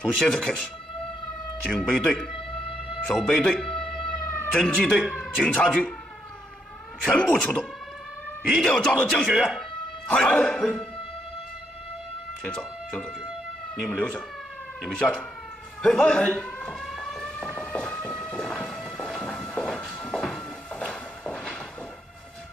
从现在开始，警备队、守备队、侦缉队、警察局全部出动，一定要抓到江雪媛。嗨，田嫂、肖德军，你们留下，你们下去。嘿，嘿。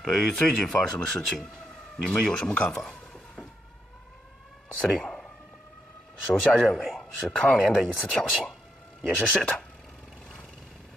对于最近发生的事情，你们有什么看法？司令，属下认为是抗联的一次挑衅，也是试探。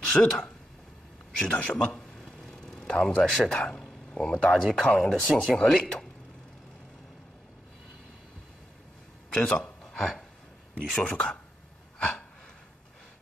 试探？试探什么？他们在试探我们打击抗联的信心和力度。陈嫂，哎，你说说看。哎，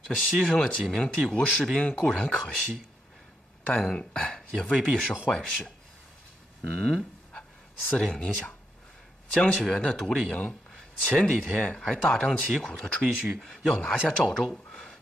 这牺牲了几名帝国士兵固然可惜，但也未必是坏事。嗯，司令，您想，江雪原的独立营前几天还大张旗鼓的吹嘘要拿下赵州，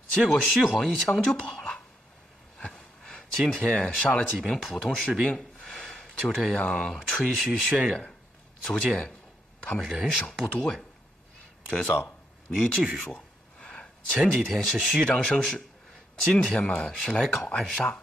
结果虚晃一枪就跑了。今天杀了几名普通士兵，就这样吹嘘渲染，足见他们人手不多呀。陈嫂，你继续说。前几天是虚张声势，今天嘛是来搞暗杀，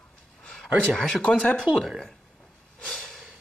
而且还是棺材铺的人。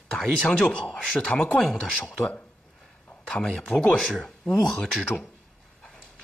打一枪就跑是他们惯用的手段，他们也不过是乌合之众。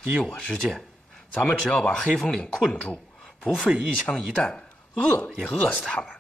依我之见，咱们只要把黑风岭困住，不费一枪一弹，饿也饿死他们。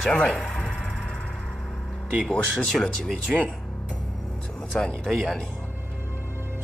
钱翻译，帝国失去了几位军人。怎么在你的眼里，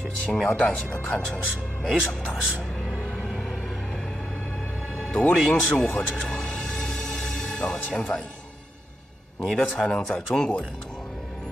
却轻描淡写的看成是没什么大事。独立营是乌合之众，那么钱翻译，你的才能在中国人中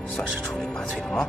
算是出类拔萃的吗？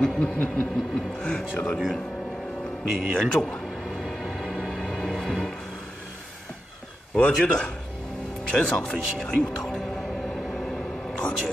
小道军，你言重了。我觉得陈桑的分析很有道理，况且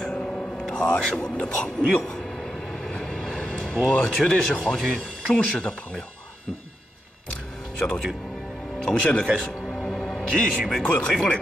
他是我们的朋友。我绝对是皇军忠实的朋友。小头军，从现在开始，继续被困黑风岭。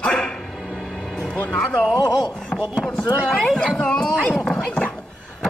嗨，我拿走，我不吃。哎呀，走！哎呀，哎呀，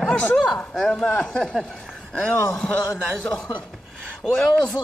二叔！哎呀妈！哎呦，难受！我要死！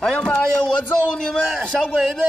哎呀妈呀！我揍你们小鬼子！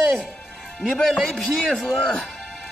你被雷劈死，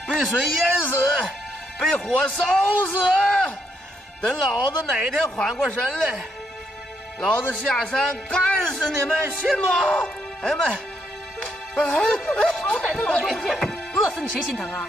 被水淹死，被火烧死！等老子哪天缓过神来，老子下山干死你们，信不？哎呀妈！好歹的老东西，饿死你谁心疼啊？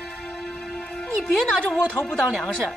你别拿这窝头不当粮食。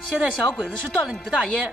现在小鬼子是断了你的大烟，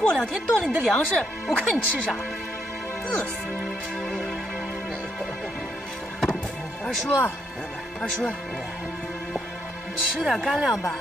过两天断了你的粮食，我看你吃啥？饿死你！二叔，二叔，你吃点干粮吧，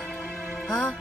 啊？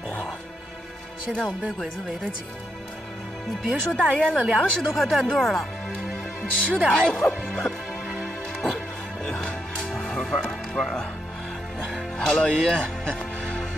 现在我们被鬼子围得紧，你别说大烟了，粮食都快断顿了。你吃点。哎呀，凤儿凤儿，韩老爷，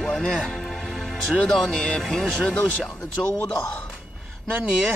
我呢知道你平时都想的周到，那你，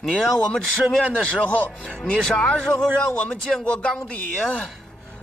你让我们吃面的时候，你啥时候让我们见过缸底呀？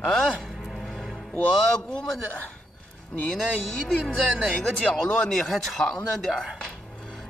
啊，我估摸着。你呢？一定在哪个角落，你还藏着点儿。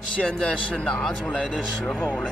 现在是拿出来的时候了，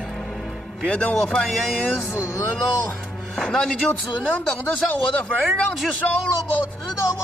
别等我范延延死喽，那你就只能等着上我的坟上去烧了不？知道不？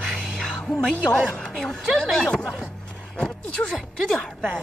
哎呀，我没有，哎呦，真没有了。你就忍着点儿呗。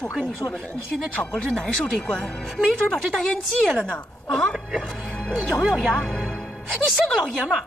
我跟你说，你现在闯过了这难受这关，没准把这大烟戒了呢。啊？你咬咬牙，你像个老爷们儿。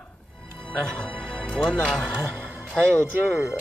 哎，我哪？还有劲儿啊！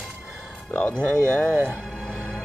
老天爷，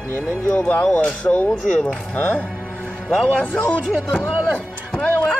你们就把我收去吧，啊，把我收去得了。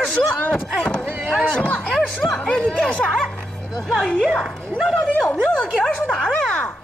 哎，二叔，哎，二叔，二叔，哎呀，你干啥呀？老爷，那到底有没有啊？给二叔拿来呀！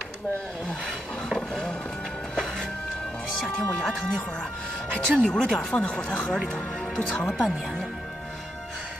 夏天我牙疼那会儿啊，还真留了点放在火柴盒里头，都藏了半年了。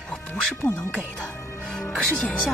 我不是不能给他。可是眼下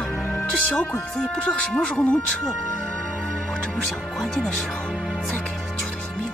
这小鬼子也不知道什么时候能撤，我这不是想关键的时候再给他救他一命吗？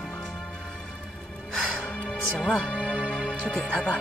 行了，就给他吧。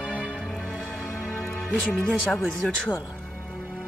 也许明天小鬼子就撤了，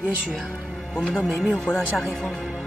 也许我们都没命活到下黑风岭了。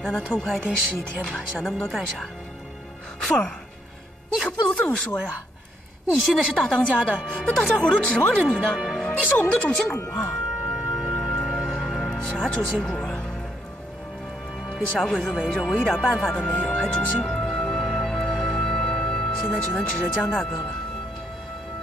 让他痛快一天是一天吧，想那么多干啥？凤儿，你可不能这么说呀！你现在是大当家的，那大家伙都指望着你呢，你是我们的主心骨啊！啥主心骨啊？被小鬼子围着，我一点办法都没有，还主心骨？现在只能指着江大哥了，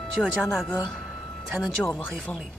只有江大哥才能救我们黑风岭。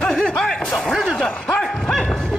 哎哎，怎么回事这是？哎哎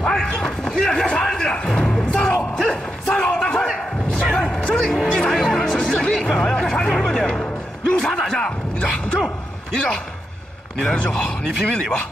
哎，你俩干啥呢？你俩撒手，起来，撒手，打快！胜利，你打一个，胜利，干啥呀？干啥叫什么你？用啥打架？营长，就营长，你来的正好，你评评理吧。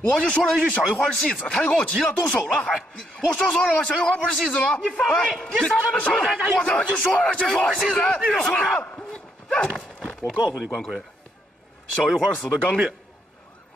我就说了一句小玉花是戏子，他就跟我急了，动手了还。我说错了吗？小玉花不是戏子吗？你放屁！你啥他妈说的？我他妈就说了，小玉花是戏子。你说啥？我告诉你，关奎，小玉花死的刚烈，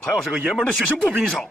他要是个爷们儿，那血性不比你少。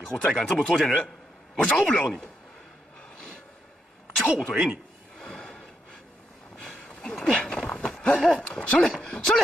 以后再敢这么作践人，我饶不了你。臭嘴你！胜利，胜利！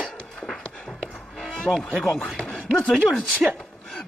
光奎，光奎，那嘴就是欠，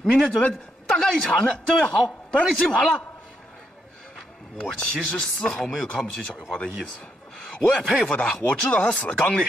明天准备大干一场呢，这位好，把人给气跑了。我其实丝毫没有看不起小玉花的意思，我也佩服他，我知道他死的刚烈，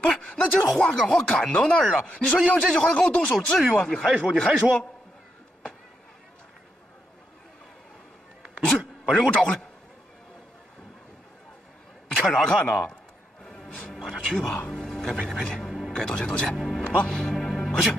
不是，那就是话赶话赶到那儿啊！你说因为这句话跟我动手，至于吗？你还说，你还说，你去把人给我找回来。你看啥看呢？快点去吧，该赔礼赔礼，该道歉道歉，啊，快去！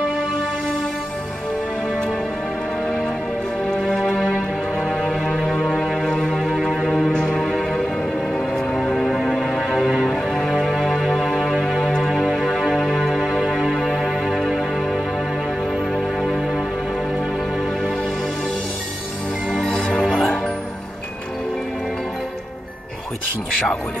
杀鬼子，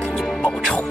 给你报仇。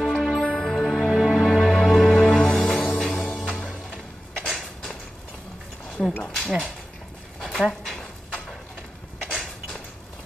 哎，来，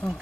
嗯，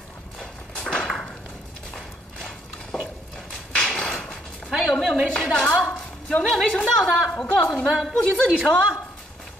还有没有没吃的啊？有没有没盛到的？我告诉你们，不许自己盛啊！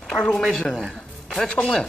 二叔没吃呢，还冲呢。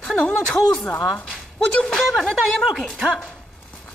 他能不能抽死啊？我就不该把那大烟炮给他。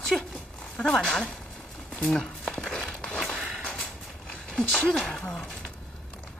去，把他碗拿来。嗯呐，你吃点啊。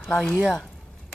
老于啊，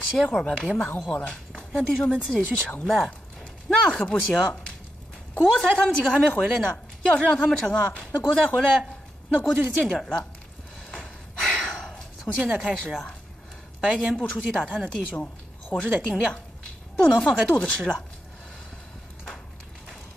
歇会儿吧，别忙活了，让弟兄们自己去盛呗。那可不行，国才他们几个还没回来呢。要是让他们盛啊，那国才回来，那锅就得见底儿了。哎呀，从现在开始啊，白天不出去打探的弟兄，伙食得定量，不能放开肚子吃了。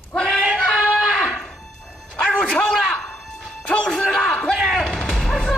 快点人呐！二叔抽了，抽死了！快点！二叔，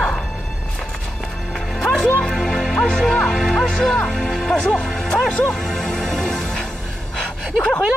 二叔，二叔，二叔，二叔，二叔你快回来！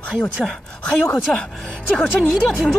还有气儿，还有口气儿，这口气你一定要挺住，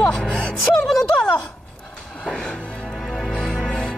千万不能断了。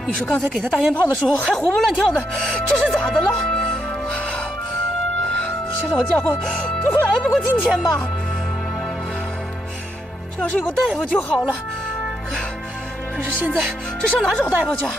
你说刚才给他大烟炮的时候还活蹦乱跳的，这是咋的了？你这老家伙不会挨不过今天吧？这要是有个大夫就好了。可是现在这上哪找大夫去？啊？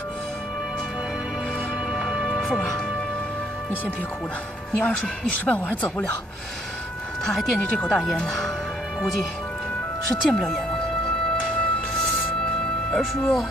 凤儿，你先别哭了，你二叔一时半会儿还走不了，他还惦记这口大烟呢，估计是见不了阎王的。二叔，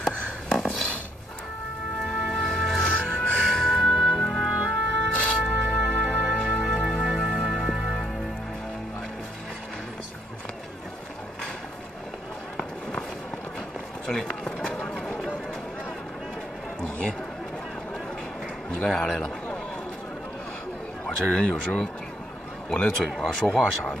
我那嘴巴说话啥的，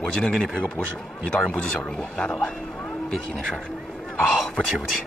我今天给你赔个不是，你大人不计小人过。拉倒吧，别提那事儿了。啊，不提不提。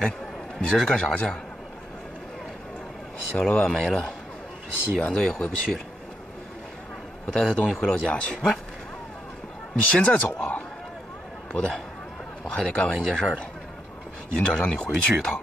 哎，你这是干啥去啊？小老板没了，这戏园子也回不去了。我带他东西回老家去。不是，你现在走啊？不的，我还得干完一件事儿呢。营长让你回去一趟。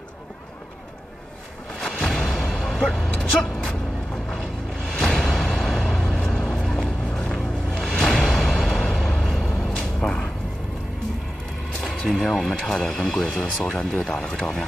今天我们差点跟鬼子的搜山队打了个照面，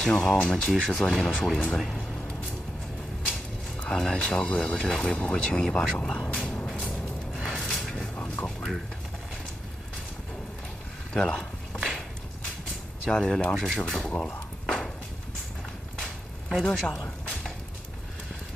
幸好我们及时钻进了树林子里。看来小鬼子这回不会轻易罢手了。这帮狗日的！对了，家里的粮食是不是不够了？没多少了。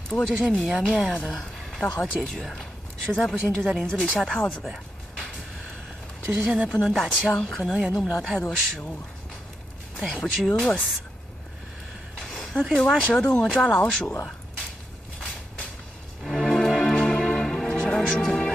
不过这些米呀、面呀的，倒好解决。实在不行，就在林子里下套子呗。只是现在不能打枪，可能也弄不了太多食物，但也不至于饿死。还可以挖蛇洞啊，抓老鼠啊。这是二叔怎么办？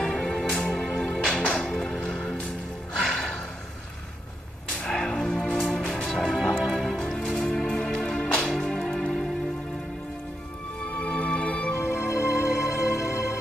想想办法。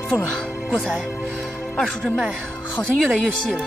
凤儿，过才，二叔这脉好像越来越细了。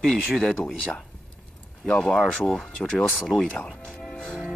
必须得赌一下，要不二叔就只有死路一条了。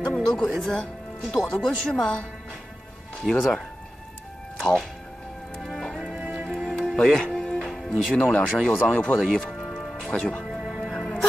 那么多鬼子，你躲得过去吗？一个字儿，逃。老于，你去弄两身又脏又破的衣服，快去吧。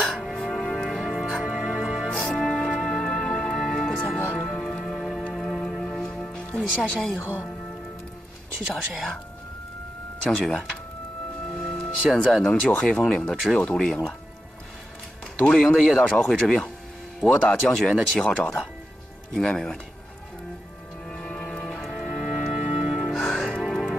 郭三哥，那你下山以后去找谁啊？江雪原，现在能救黑风岭的只有独立营了。独立营的叶大勺会治病，我打江雪原的旗号找他，应该没问题。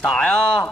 打呀！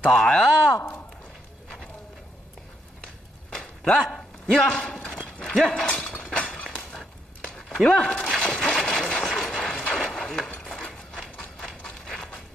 打呀！来，你打，你，你们，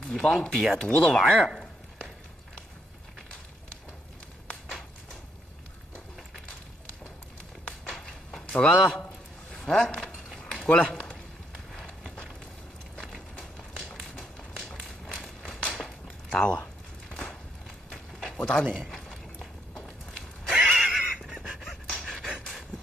一帮瘪犊子玩意儿！小嘎子，哎，过来。打我！我打你。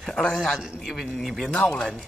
来呀，你你别闹了，你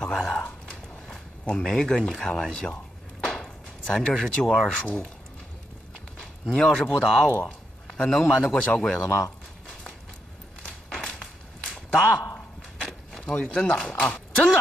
老嘎子，我没跟你开玩笑，咱这是救二叔。你要是不打我，那能瞒得过小鬼子吗？打！那我就真打了啊！真的！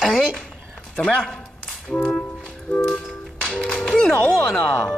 哎，怎么样？你挠我呢？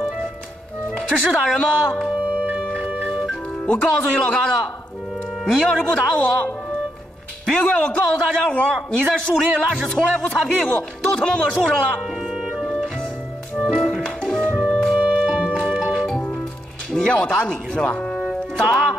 这是打人吗？我告诉你，老疙瘩，你要是不打我，别怪我告诉大家伙儿，你在树林里拉屎从来不擦屁股，都他妈抹树上了。你让我打你是吧？打！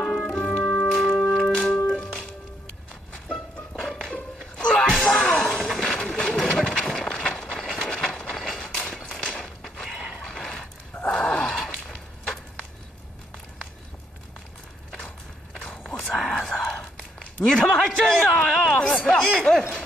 你他妈还真打呀！你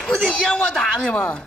不得让我打你吗？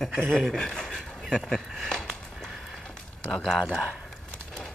老疙瘩，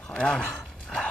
好样的！哎呀，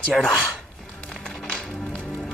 接着打，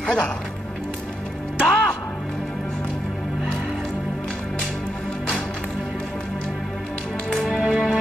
还打？打！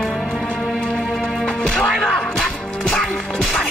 来吧打打打打打打打打打打打打打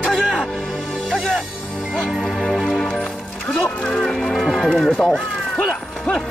打打打打快走快点，快点！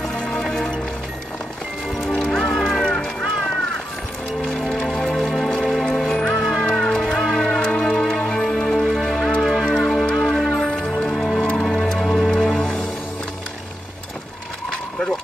站住！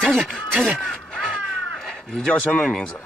太君，太君，你叫什么名字？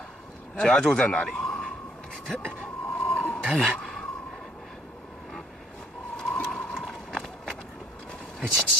家住在哪里？太君，哎，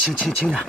轻轻轻点。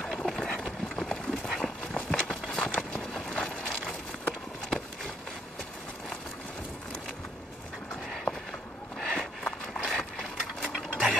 太君，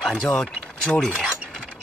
俺叫周礼，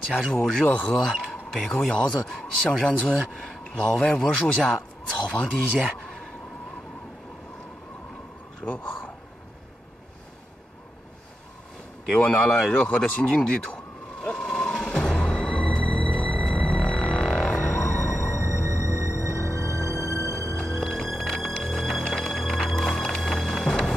家住热河北沟窑子象山村老歪脖树下草房第一间。热河。给我拿来热河的行进地图。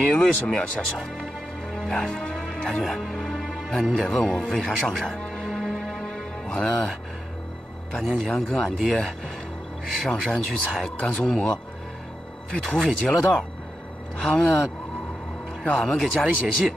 你为什么要下山？哎，太君，那你得问我为啥上山。我呢，半年前跟俺爹上山去采干松蘑，被土匪劫了道。他们呢，让俺们给家里写信，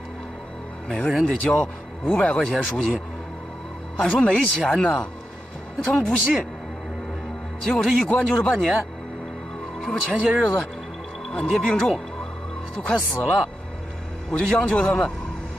每个人得交五百块钱赎金。俺说没钱呢，那他们不信。结果这一关就是半年。这不前些日子，俺爹病重，都快死了，我就央求他们，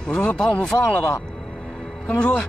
我说把我们放了吧。他们说，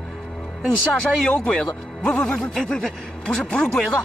那你下山也有鬼子。不不不不呸呸呸，不是不是鬼子，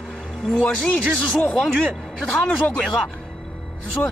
我是一直是说皇军，是他们说鬼子，是说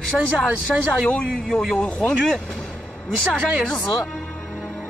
山下山下有有有皇军，你下山也是死。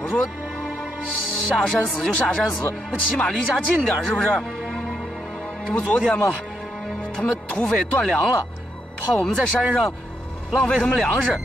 我说下山死就下山死，那起码离家近点是不是？这不昨天吗？他们土匪断粮了，怕我们在山上浪费他们粮食，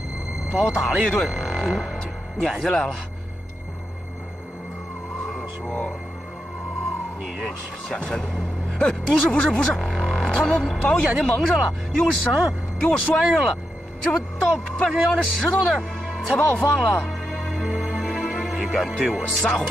把我打了一顿，就撵下来了。这么说，你认识下山的？哎，不是不是不是，他们把我眼睛蒙上了，用绳给我拴上了，这不到半山腰那石头那儿，才把我放了。你敢对我撒谎？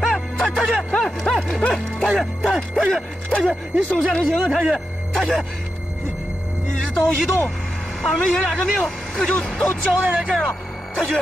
哎，太太君，哎哎哎，太君，太太君，太君，你手下留情啊，太君，太君，你你这刀一动，俺们爷俩这命可就都交代在这儿了。太君，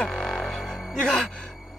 你看，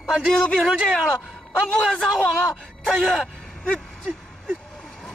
俺爹都病成这样了，俺不敢撒谎啊。太君，这这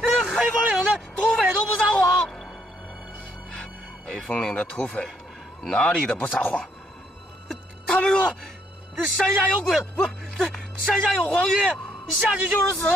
那黑风岭的土匪都不撒谎。黑风岭的土匪哪里的不撒谎？他们说，这山下有鬼子，不，这山下有皇军，你下去就是死。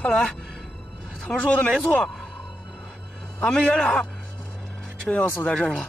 看来，他们说的没错，俺们爷俩真要死在这儿了。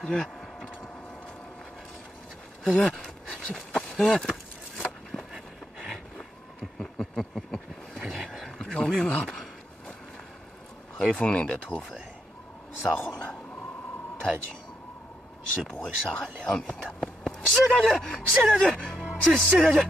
太君，太君，太君，太君，饶命啊！黑风岭的土匪撒谎了，太君是不会杀害良民的。谢太君，谢太君，谢谢太君，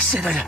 谢大人。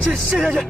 谢谢大人。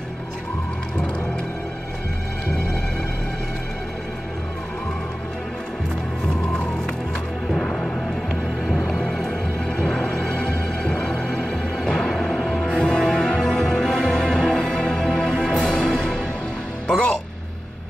报告，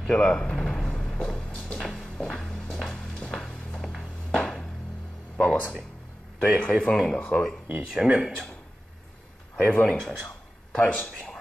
进来。报告司令，对黑风岭的合围已全面完成。黑风岭山上态势平稳，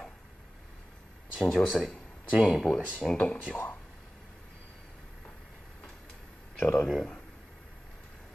请求司令进一步的行动计划。赵道军，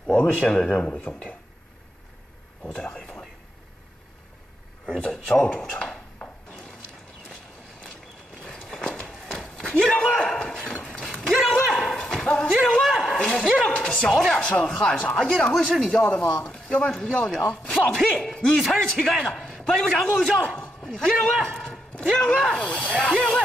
我们现在任务的重点不在黑风岭，而在赵州城。叶长官，叶长官，叶掌柜，叶长，小点声，喊啥？叶掌柜是你叫的吗？要不然出去叫去啊！放屁！你才是乞丐呢！把你们掌柜给我叫来！叶掌柜，叶掌柜，叶掌柜，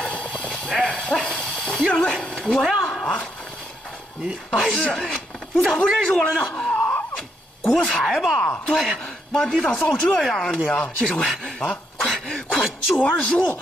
哎，哎，叶掌柜，我呀？啊？你哎呀，你咋不认识我了呢？国才吧？对呀。妈，你咋造这样啊你啊？叶掌柜啊，快快救二叔！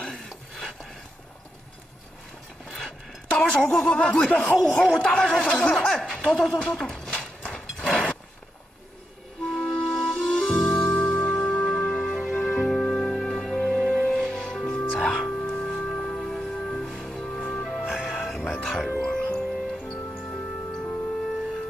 搭把手，快快快！对，好我好我搭把手，走走走！哎，走走走走走。咋样？哎呀，这麦太弱了，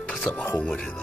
他怎么昏过去的？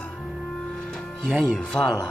烟瘾犯了，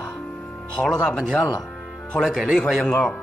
好了大半天了，后来给了一块烟膏，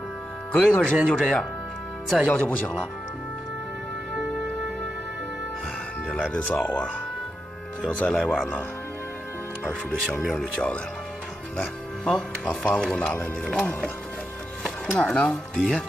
隔一段时间就这样，再要就不行了。你来的早啊，要再来晚呢，二叔这小命就交代了。来，啊，把方子给我拿来，你给老婆子。在哪儿呢？底下。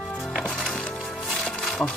啊。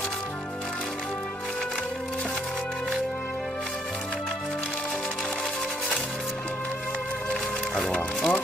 二龙啊，啊，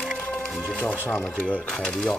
你就照上面这个开的药，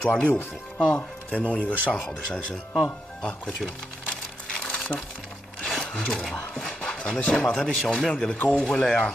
抓六副啊，再弄一个上好的山参啊啊，快去吧。行，能救我吗？咱们先把他的小命给他勾回来呀。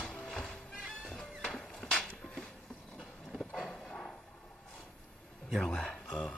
叶掌柜，嗯，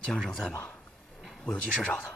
江生在吗？我有急事找他。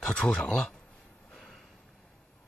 他出城了。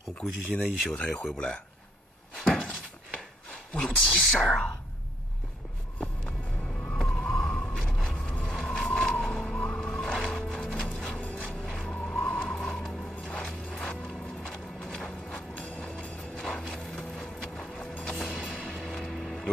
我估计今天一宿他也回不来。我有急事儿啊！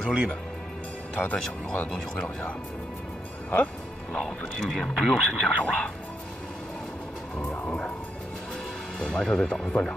刘胜利呢？他要带小玉花的东西回老家。啊？老子今天不用沈枪手了。你娘的！我完事再找他算账。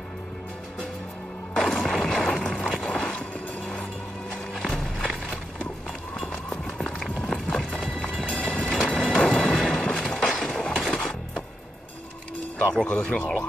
大伙可都听好了，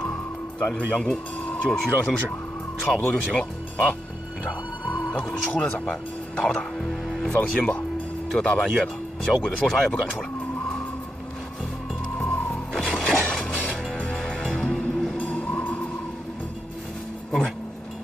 咱这是佯攻就是虚张声势，差不多就行了啊！营长，那鬼子出来咋办？打不打？你放心吧，这大半夜的，小鬼子说啥也不敢出来。掌柜，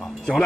啊，小子，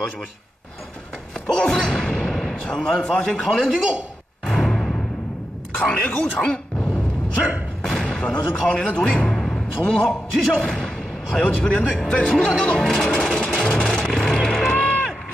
没事没事。报告司令，江南发现抗联进攻。抗联攻城？是，可能是抗联的主力，从梦号、机枪，还有几个连队在城上调动。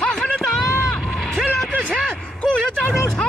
他还能打！天亮之前攻下赵州城，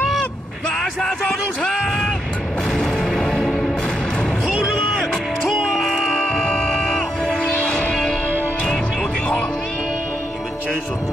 拿下赵州城！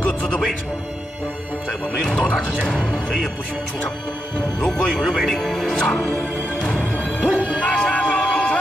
各自的位置，在我没有到达之前，谁也不许出城。如果有人违令，杀！拿下赵州城！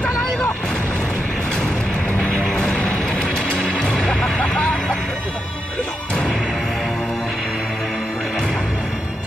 再来一个！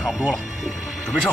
差不多了，准备撤。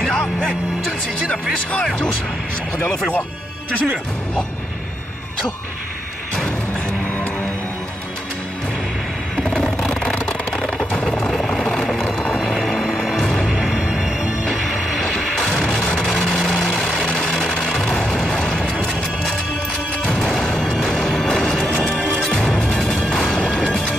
营长，哎，正起劲呢，别撤呀！就是，少他娘的废话，执行命令。好，撤。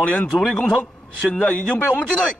抗联主力工程现在已经被我们击退。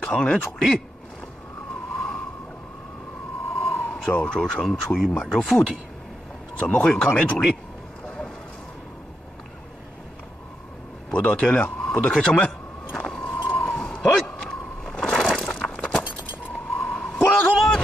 抗联主力？赵州城处于满洲腹地，怎么会有抗联主力？不到天亮，不得开城门。哎，关上城门！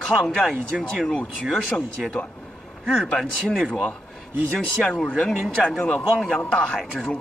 抗战已经进入决胜阶段，日本侵略者已经陷入人民战争的汪洋大海之中。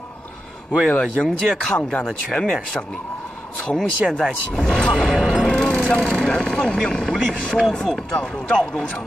为了迎接抗战的全面胜利，从现在起，抗联将救援奉命武力收复赵州城。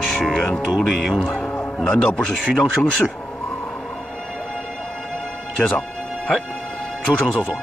江雪原独立营，难道不是虚张声势？先生，哎，出城搜索，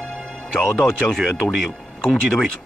找到江雪原独立营攻击的位置。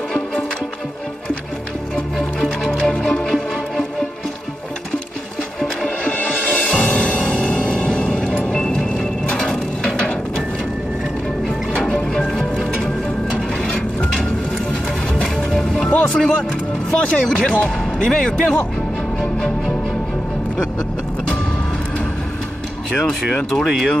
江雪原独立营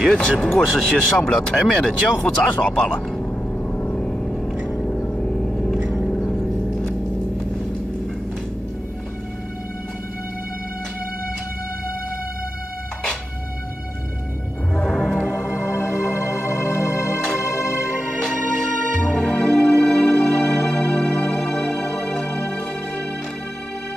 也只不过是些上不了台面的江湖杂耍罢了。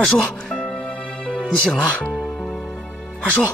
二叔，你醒了。二叔，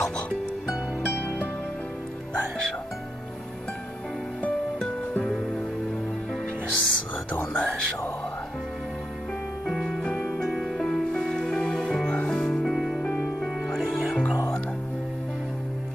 受不？难受，比死都难受啊！我的烟膏呢？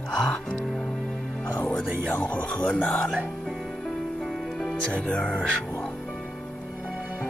啊？把我的洋火盒拿来，再给二叔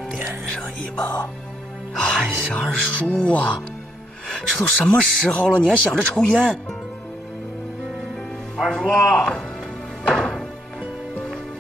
点上一包。哎呀，二叔啊！这都什么时候了，你还想着抽烟？二叔啊！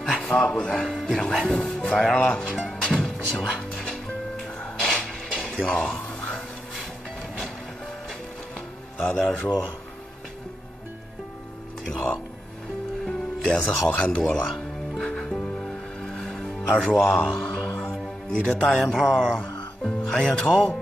哎，啊，国才，叶掌柜，咋样了？醒了，挺好。大点说，挺好，脸色好看多了。二叔啊，你这大烟炮还想抽？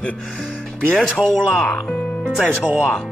别抽了，再抽啊，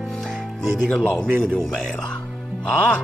你这个老命就没了啊！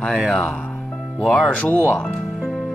哎呀，我二叔啊，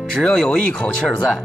只要有一口气儿在，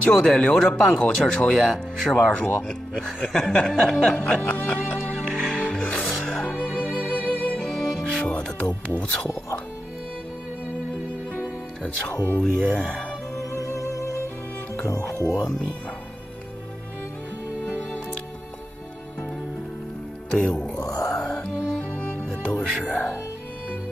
就得留着半口气儿抽烟，是吧，二叔？说的都不错。这抽烟跟活命对我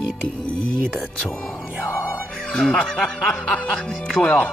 一顶一的重要。重要，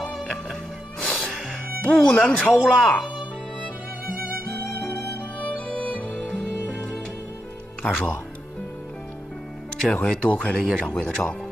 不能抽了。二叔，这回多亏了叶掌柜的照顾，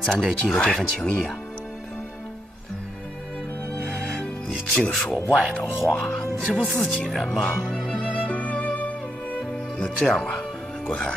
咱得记得这份情谊啊。你净说外头话，你这不自己人吗？那这样吧，国泰，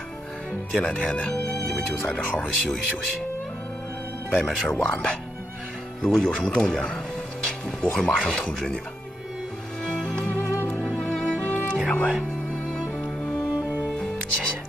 这两天呢，们就在这好好休息休息。外面事儿我安排，如果有什么动静，我会马上通知你们。叶掌柜，谢谢。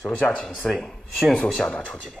属下请司令迅速下达出击令，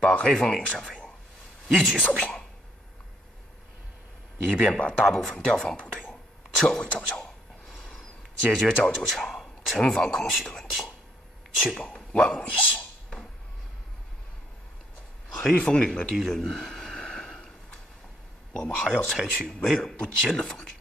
把黑风岭山匪一举扫平，以便把大部分调防部队撤回赵州，解决赵州城城防空袭的问题，确保万无一失。黑风岭的敌人，我们还要采取围而不坚的方针。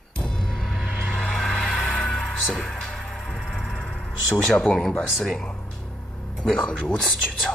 司令，属下不明白司令为何如此决策。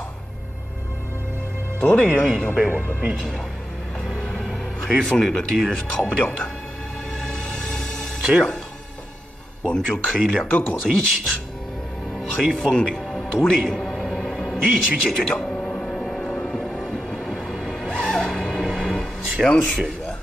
独立营已经被我们逼急了，黑风岭的敌人是逃不掉的。这样，我们就可以两个果子一起吃，黑风岭、独立营一起解决掉。枪雪原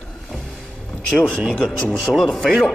就是一个煮熟了的肥肉，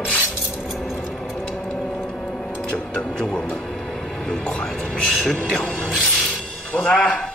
就等着我们用筷子吃掉呢。国才，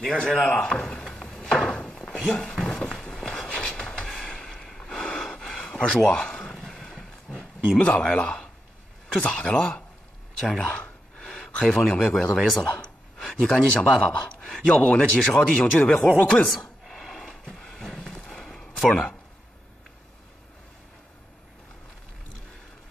你看谁来了？哎呀，二叔啊，你们咋来了？这咋的了？先生，黑风岭被鬼子围死了，你赶紧想办法吧，要不我那几十号弟兄就得被活活困死。凤儿呢？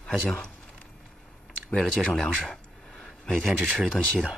还行。为了节省粮食，每天只吃一顿稀的。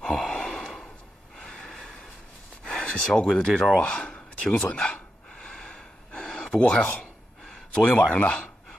哦，这小鬼子这招啊，挺损的。不过还好，昨天晚上呢，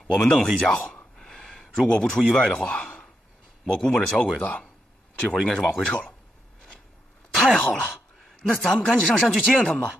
我们弄了他一家伙。如果不出意外的话，我估摸着小鬼子这会儿应该是往回撤了。太好了，那咱们赶紧上山去接应他们吧。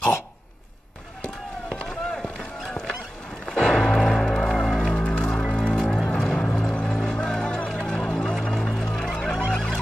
好。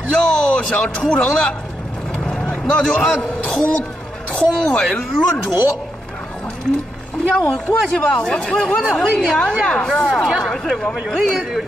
要想出城的，那就按通通匪论处。让我过去吧，我我我得回娘家。是，我们有。回。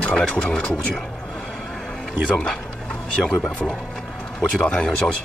看来出城是出不去了。你这么的，先回百福楼，我去打探一下消息。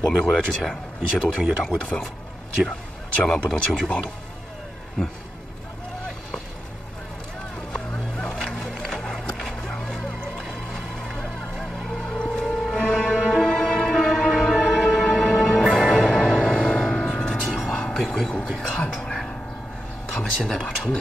我没回来之前，一切都听叶掌柜的吩咐，记着，千万不能轻举妄动。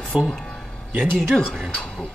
封了，严禁任何人出入。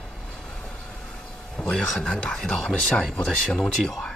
我也很难打听到他们下一步的行动计划呀。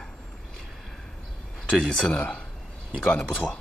这几次呢，你干的不错，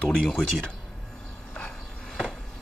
独立营会记着。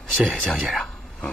谢谢江先生。嗯，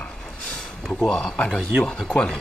不过按照以往的惯例，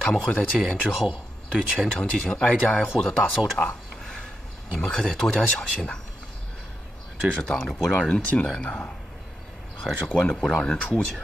他们会在戒严之后对全城进行挨家挨户的大搜查，你们可得多加小心呐。这是挡着不让人进来呢，还是关着不让人出去？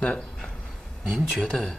那您觉得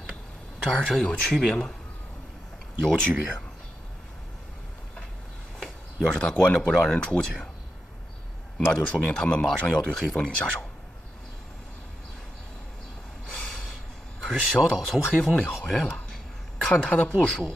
这二者有区别吗？有区别。要是他关着不让人出去，那就说明他们马上要对黑风岭下手。可是小岛从黑风岭回来了，看他的部署，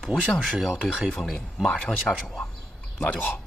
不像是要对黑风岭马上下手啊。那就好。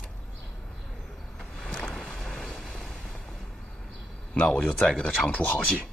那我就再给他唱出好戏。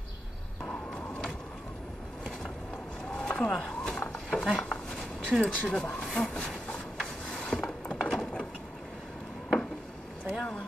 凤儿，来，吃着吃着吧，啊。咋样了？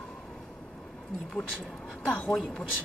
你不吃，大伙也不吃。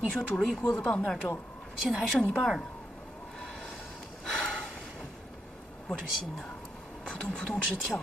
你说煮了一锅子棒面粥，现在还剩一半呢。我这心呐，扑通扑通直跳，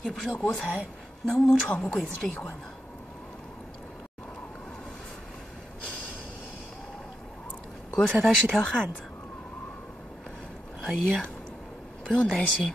也不知道国才能不能闯过鬼子这一关呢。国才他是条汉子，老姨，不用担心，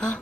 啊。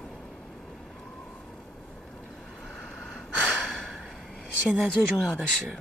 现在最重要的是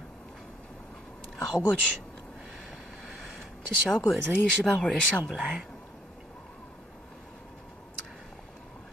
熬过去。这小鬼子一时半会儿也上不来，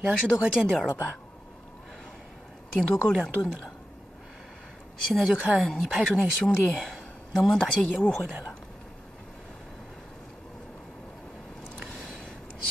粮食都快见底儿了吧？顶多够两顿的了。现在就看你派出那个兄弟，能不能打些野物回来了。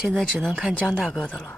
现在只能看江大哥的了。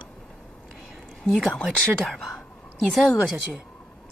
你赶快吃点吧，你再饿下去，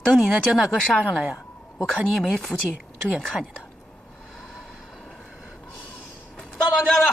等你那江大哥杀上来呀，我看你也没福气睁眼看见他。大当家的，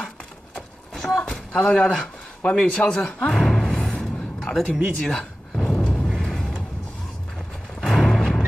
说，大当家的，外面有枪声啊，打的挺密集的。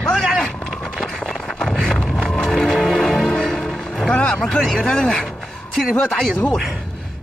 大当家的，刚才俺们哥几个在那个七里坡打野兔呢，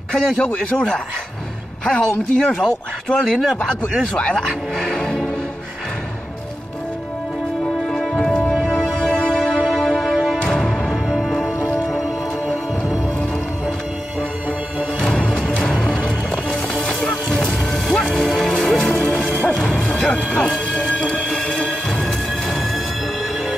看见小鬼子收产，还好我们记性熟，钻林子把鬼子甩了。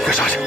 干啥去？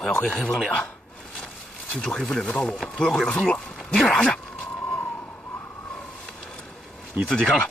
我要回黑风岭。进出黑风岭的道路都有鬼子封了，你干啥去？你自己看看。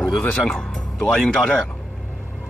鬼子在山口都安营扎寨了，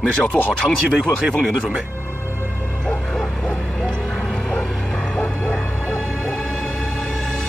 那是要做好长期围困黑风岭的准备。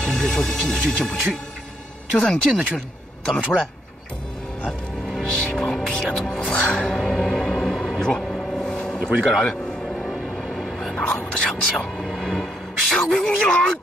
先别说你进得去进不去，就算你进得去了，怎么出来？啊，回去干啥去？我要拿回我的长枪，杀鬼谷一郎！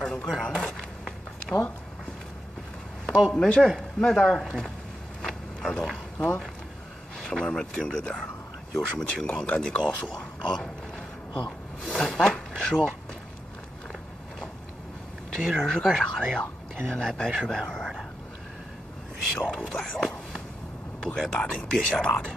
二东干啥呢？啊？哦，没事卖单儿。二东啊，上外面盯着点儿有什么情况赶紧告诉我哎哎，师傅，这些人是干啥的呀？天天来白吃白喝的。小兔崽子，不该打听别瞎打听，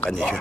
赶紧去。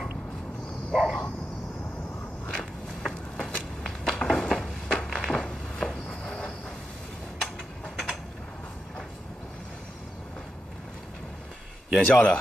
眼下呢，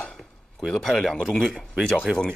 鬼子派了两个中队围剿黑风岭。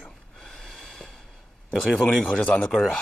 那黑风岭可是咱的根儿啊，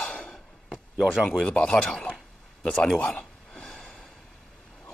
要是让鬼子把他铲了，那咱就完了。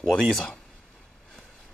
我的意思，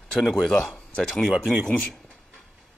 趁着鬼子在城里边兵力空虚，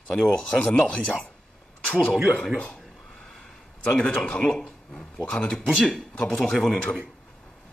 咱就狠狠闹他一家伙，出手越狠越好。咱给他整疼了，我看他就不信他不从黑风岭撤兵。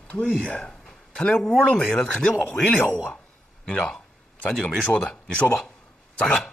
对呀，他连窝都没了，肯定往回撩啊！营长，咱几个没说的，你说吧，咋干？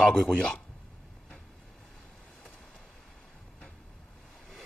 杀鬼谷一郎。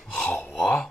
好啊，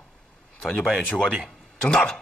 咱就扮演去瓜地，整大的，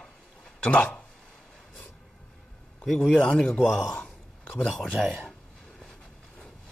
整大的。鬼谷一郎这个瓜啊，可不太好摘呀。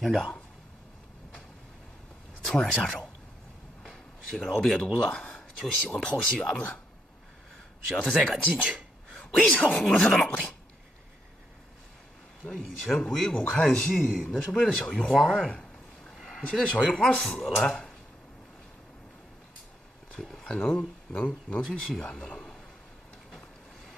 营长，从哪下手？这个老瘪犊子就喜欢泡戏园子，只要他再敢进去，我一枪轰了他的脑袋。那以前鬼谷看戏那是为了小玉花啊，那现在小玉花死了，这还能能能去戏园子了吗？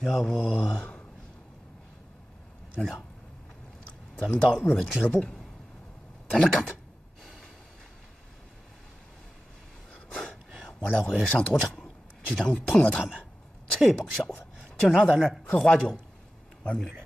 要不，营长，咱们到日本俱乐部，在那干他。我来回去上赌场，经常碰到他们，这帮小子经常在那儿喝花酒，玩女人。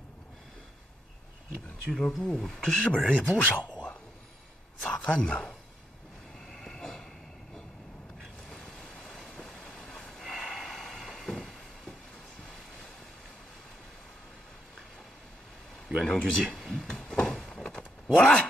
日本俱乐部这日本人也不少啊，咋干呢？远程狙击，我来。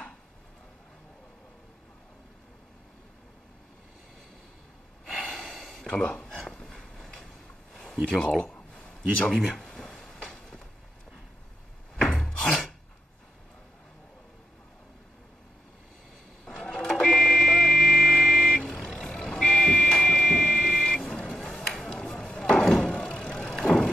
常德，你听好了，一枪毙命。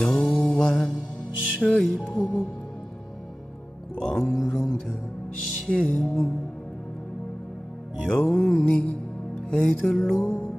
走完这一步，光荣的谢幕，有你陪的路，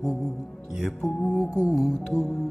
苦也不孤独。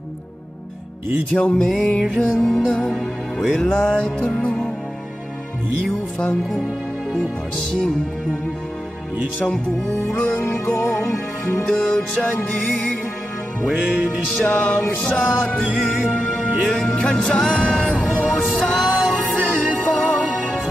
一条没人能回来的路，义无反顾，不怕辛苦，一场不论公平的战役。为你向杀敌，眼看战火烧四方，烽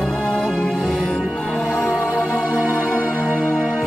烟狂，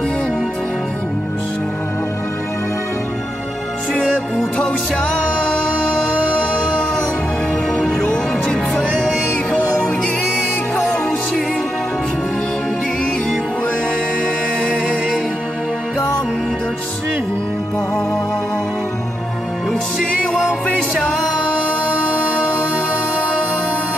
遍体鳞伤，绝不投降，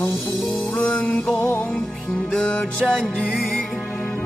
场不论公平的战役，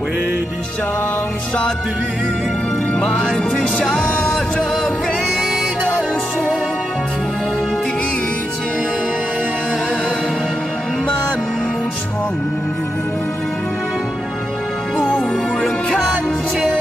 为理想杀敌。满天下着黑的雪，天地间满目疮痍，无人看见。